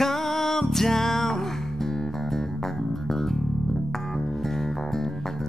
come down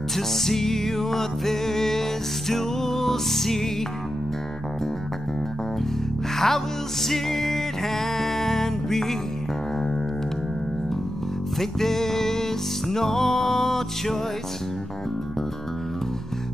to see what there is to see. I will sit and be. Think there's no choice,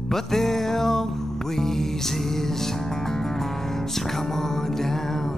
but there always is. So come on down.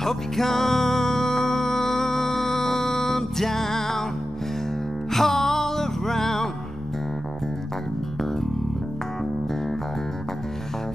Hope you come down all around.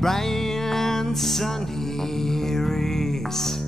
Bright and sunny rays.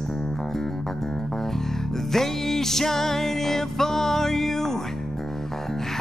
They shine here for you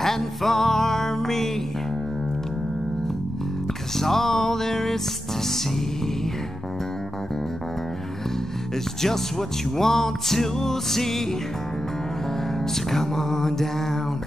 and for me. Cause all there is to see is just what you want to see. So come on down.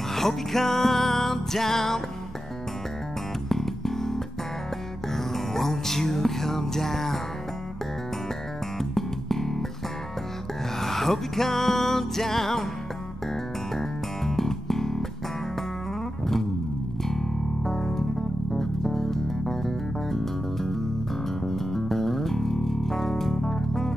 I Hope you come down. Won't you come down? I Hope you come down.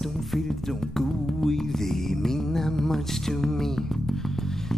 Don't fade, don't go away. They mean that much to me.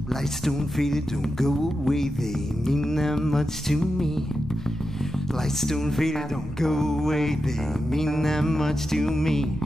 Lights don't fade, don't go away. They mean that much to me. Lights don't fade, don't go away. They mean that much to me.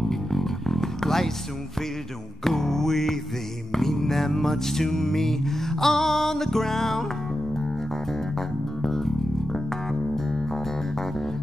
Lights don't fade, don't go away. They mean that much to me. On the ground,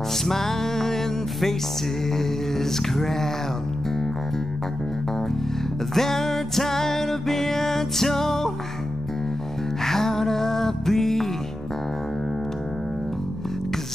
smiling faces crowd.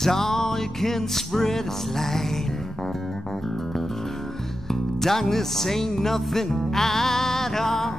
All you can spread is light. Darkness ain't nothing at all.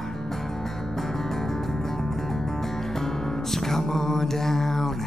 So come on down.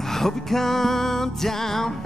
I Hope you come down.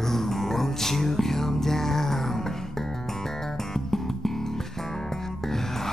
Ooh, won't you come down?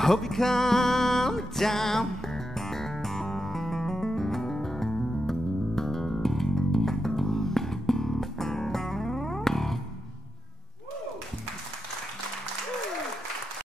Hope you come down.